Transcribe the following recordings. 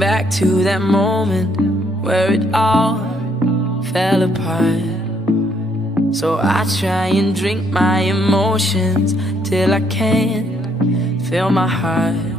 back to that moment where it all fell apart. So I try and drink my emotions till I can't feel my heart.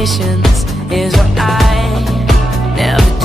patience is what I never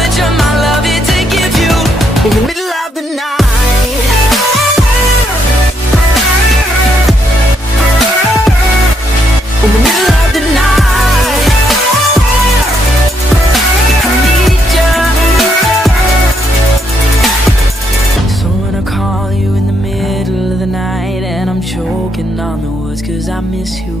knocking on the woods cause I miss you.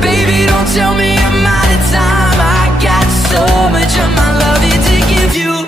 Baby, don't tell me I'm out of time. I got so much of my love here to give you.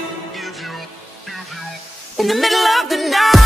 In the middle of the night.